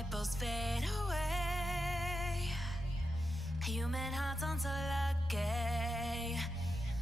ripples fade away. Human hearts aren't so lucky.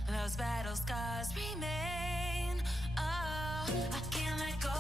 Those battle scars remain. Oh, I can't let go.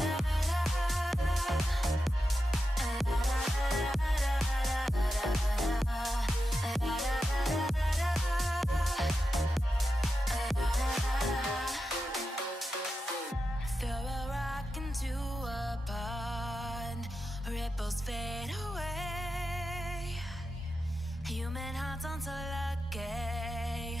not until I gay.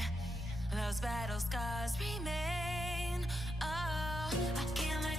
Those battle scars remain. Oh, I can't. let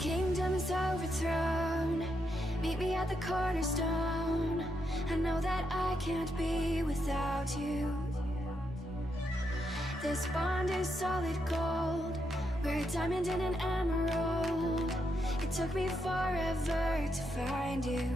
Kingdom is overthrown, meet me at the cornerstone. I know that I can't be without you. This bond is solid gold. We're a diamond and an emerald. It took me forever to find you.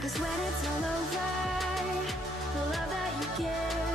Cause when it's all over, the love that you give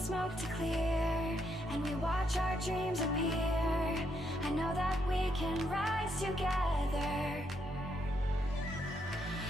smoke to clear and we watch our dreams appear, I know that we can rise together.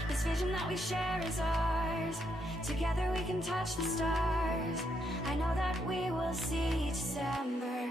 This vision that we share is ours. Together we can touch the stars. I know that we will see December.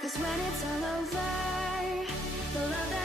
Cause when it's all over, the love that